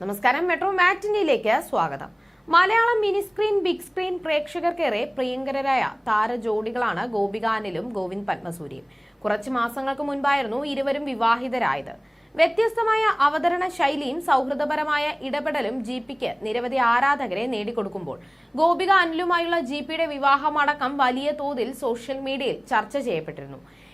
നമസ്കാരം. മെട്രോ മാറ്റിനിയിലേക്ക് സ്വാഗതം. Malayalam mini screen big screen പ്രേക്ഷകർക്കേറെ പ്രിയങ്കരരായ താരജോഡികളാണ് ഗോപിക അനിലും ഗോവിന്ദ് പത്മസൂരിയും. കുറച്ച് മാസങ്ങൾക്ക് മുൻപായിരുന്നു ഇരുവരും വിവാഹിതരായത്. വ്യത്യസ്തമായ അവതരണ ശൈലിയും സൗഹൃദപരമായ ഇടപെടലും ജി പിക്ക് നിരവധി ആരാധകരെ നേടിക്കൊടുക്കുമ്പോൾ ഗോപിക അനിലുമായുള്ള ജി പിയുടെ വിവാഹമടക്കം വലിയ തോതിൽ സോഷ്യൽ മീഡിയയിൽ ചർച്ച ചെയ്യപ്പെട്ടിരുന്നു.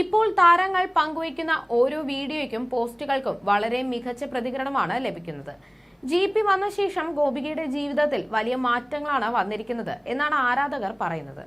ഇപ്പോൾ താരങ്ങൾ പങ്കുവയ്ക്കുന്ന ഓരോ വീഡിയോയ്ക്കും പോസ്റ്റുകൾക്കും വളരെ മികച്ച പ്രതികരണമാണ് ലഭിക്കുന്നത്. ജി പി വന്ന ശേഷം ഗോപികയുടെ ജീവിതത്തിൽ വലിയ മാറ്റങ്ങളാണ് വന്നിരിക്കുന്നത് എന്നാണ് ആരാധകർ പറയുന്നത്.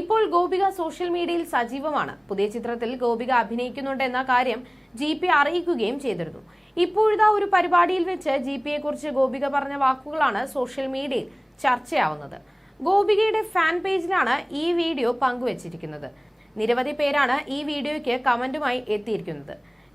ഇപ്പോൾ ഗോപിക സോഷ്യൽ മീഡിയയിൽ സജീവമാണ്. പുതിയ ചിത്രത്തിൽ ഗോപിക അഭിനയിക്കുന്നുണ്ട് എന്ന കാര്യം ജി പി അറിയിക്കുകയും ചെയ്തിരുന്നു. ഇപ്പോഴിതാ ഒരു പരിപാടിയിൽ വെച്ച് ജി പിയെ കുറിച്ച് ഗോപിക പറഞ്ഞ വാക്കുകളാണ് സോഷ്യൽ മീഡിയയിൽ ചർച്ചയാവുന്നത്. ഗോപികയുടെ ഫാൻ പേജിലാണ് ഈ വീഡിയോ പങ്കുവച്ചിരിക്കുന്നത്. നിരവധി പേരാണ് ഈ വീഡിയോയ്ക്ക് കമന്റുമായി എത്തിയിരിക്കുന്നത്.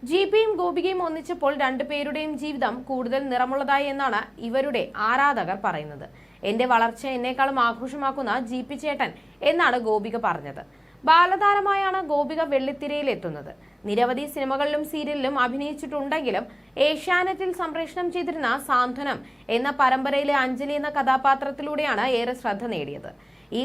ജിപിയും ഗോപികയും ഒന്നിച്ചപ്പോൾ രണ്ടുപേരുടെയും ജീവിതം കൂടുതൽ നിറമുള്ളതായി എന്നാണ് ഇവരുടെ ആരാധകർ പറയുന്നത്. എന്റെ വളർച്ച എന്നെക്കാളും ആഘോഷമാക്കുന്ന ജി പി ചേട്ടൻ എന്നാണ് ഗോപിക പറഞ്ഞത്. ബാലതാരമായാണ് ഗോപിക വെള്ളിത്തിരയിൽ എത്തുന്നത് നിരവധി സിനിമകളിലും സീരിയലിലും അഭിനയിച്ചിട്ടുണ്ടെങ്കിലും ഏഷ്യാനെറ്റിൽ സംപ്രേഷണം ചെയ്തിരുന്ന സാന്ത്വനം എന്ന പരമ്പരയിലെ അഞ്ജലി എന്ന കഥാപാത്രത്തിലൂടെയാണ് ഏറെ ശ്രദ്ധ നേടിയത്. ഈ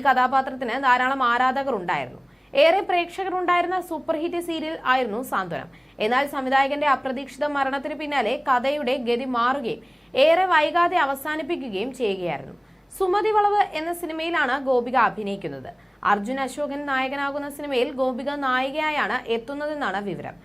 കഥാപാത്രത്തിന് ധാരാളം ആരാധകർ ഉണ്ടായിരുന്നു. ഏറെ പ്രേക്ഷകരുണ്ടായിരുന്ന സൂപ്പർ ഹിറ്റ് സീരിയൽ ആയിരുന്നു സാന്ത്വനം. എന്നാൽ സംവിധായകന്റെ അപ്രതീക്ഷിത മരണത്തിന് പിന്നാലെ കഥയുടെ ഗതി മാറുകയും ഏറെ വൈകാതെ അവസാനിപ്പിക്കുകയും ചെയ്യുകയായിരുന്നു. സുമതി വളവ് എന്ന സിനിമയിലാണ് ഗോപിക അഭിനയിക്കുന്നത്. അർജുൻ അശോകൻ നായകനാകുന്ന സിനിമയിൽ ഗോപിക നായികയായാണ് എത്തുന്നതെന്നാണ് വിവരം.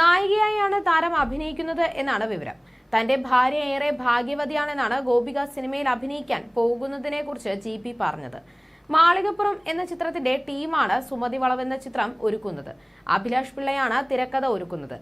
നായികയായാണ് താരം അഭിനയിക്കുന്നത് എന്നാണ് വിവരം. തന്റെ ഭാര്യ ഏറെ ഭാഗ്യവതിയാണെന്നാണ് ഗോപിക സിനിമയിൽ അഭിനയിക്കാൻ പോകുന്നതിനെ കുറിച്ച് ജി പറഞ്ഞത്. മാളികപ്പുറം എന്ന ചിത്രത്തിന്റെ ടീമാണ് സുമതി എന്ന ചിത്രം ഒരുക്കുന്നത്. അഭിലാഷ് പിള്ളയാണ് തിരക്കഥ ഒരുക്കുന്നത്.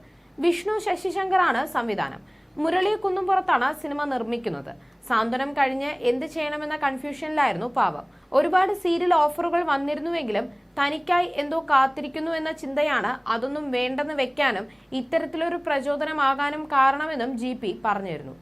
വിഷ്ണു ശശിശങ്കറാണ് സംവിധാനം. മുരളി കുന്നുംപുറത്താണ് സിനിമ നിർമ്മിക്കുന്നത്. സാന്ത്വനം കഴിഞ്ഞ് എന്ത് ചെയ്യണമെന്ന കൺഫ്യൂഷനിലായിരുന്നു പാവം. ഒരുപാട് സീരിയൽ ഓഫറുകൾ വന്നിരുന്നുവെങ്കിലും തനിക്കായി എന്തോ കാത്തിരിക്കുന്നു എന്ന ചിന്തയാണ് അതൊന്നും വേണ്ടെന്ന് വെക്കാനും ഇത്തരത്തിലൊരു പ്രചോദനമാകാനും കാരണമെന്നും ജി പി പറഞ്ഞിരുന്നു.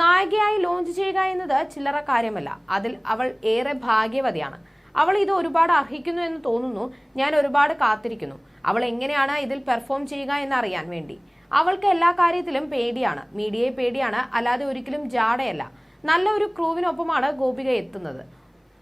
നായികയായി ലോഞ്ച് ചെയ്യുക എന്നത് ചില്ലറ കാര്യമല്ല. അതിൽ അവൾ ഏറെ ഭാഗ്യവതിയാണ്. അവൾ ഇത് ഒരുപാട് അർഹിക്കുന്നു എന്ന് തോന്നുന്നു. ഞാൻ ഒരുപാട് കാത്തിരിക്കുന്നു. അവൾ എങ്ങനെയാണ് ഇതിൽ പെർഫോം ചെയ്യുക എന്നറിയാൻ വേണ്ടി. അവൾക്ക് എല്ലാ കാര്യത്തിലും പേടിയാണ്. മീഡിയയെ പേടിയാണ്. അല്ലാതെ ഒരിക്കലും ജാടയല്ല നല്ല ഒരു ക്രൂവിനൊപ്പമാണ് ഗോപിക എത്തുന്നത്.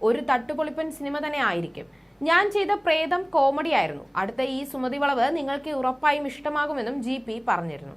ഒരു തട്ടുപൊളിപ്പൻ സിനിമ തന്നെ ആയിരിക്കും. ഞാൻ ചെയ്ത പ്രേതം കോമഡി ആയിരുന്നു. അടുത്ത ഈ സുമതി വളവ് നിങ്ങൾക്ക് ഉറപ്പായും ഇഷ്ടമാകുമെന്നും ജി പറഞ്ഞിരുന്നു.